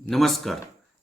नमस्कार.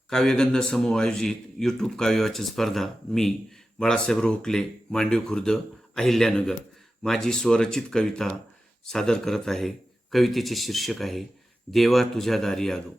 काव्यगंध समूह आयोजित यूट्यूब काव्यवाचन स्पर्धा मी बाळासाहेब रोहकले मांडवी खुर्द अहिल्यानगर. माझी स्वरचित कविता सादर करत आहे. कवितेचे शीर्षक आहे देवा तुझ्या दारी आलो.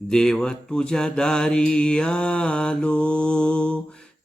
देवा तुझ्या दारी आलो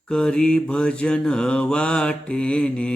करी भजन वाटेने.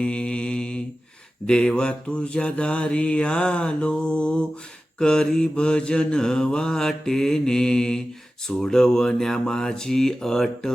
देवा तुझ्या दारी आलो करी भजन वाटेने सोडवण्या माझी अट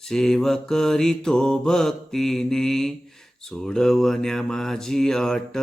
सेवा करीतो भक्तीने. सोडवण्या माझी अट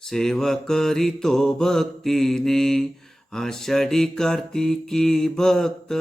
सेवा करीतो भक्तीने. आषाढी कार्तिकी भक्त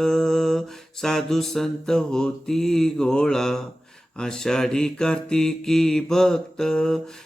साधू संत होती गोळा. आषाढी कार्तिकी भक्त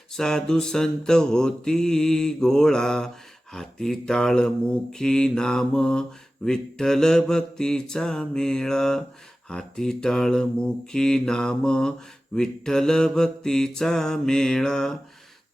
साधू संत होती गोळा. हाती टाळ मुखी नाम विठ्ठल भक्तीचा मेळा. हाती टाळ मुखी नाम विठ्ठल भक्तीचा मेळा.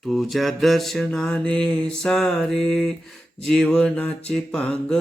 तुझ्या दर्शनाने सारे जीवनाचे पांग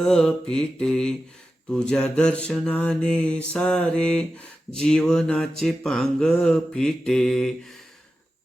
फिटे. तुझ्या दर्शनाने सारे जीवनाचे पांग फिटे.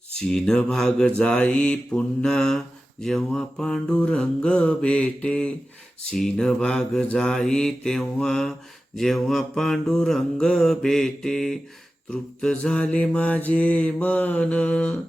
सीन भाग जाई पुन्हा जेव्हा पांडुरंग भेटे सीन भाग जाई तेव्हा. जेव्हा पांडुरंग भेटे तृप्त झाले माझे मन.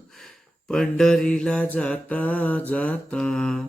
पंढरीला जाता जाता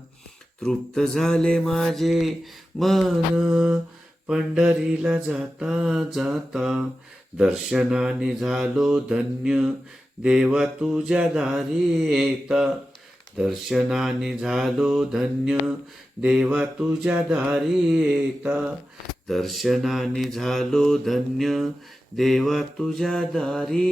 तृप्त झाले माझे मन. पंढरीला जाता जाता दर्शनाने झालो धन्य देवा तुझ्या दारी येता. दर्शनाने झालो धन्य देवा तुझ्या दारी येता. दर्शनाने झालो धन्य देवा तुझ्या दारी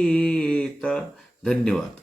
येता. धन्यवाद.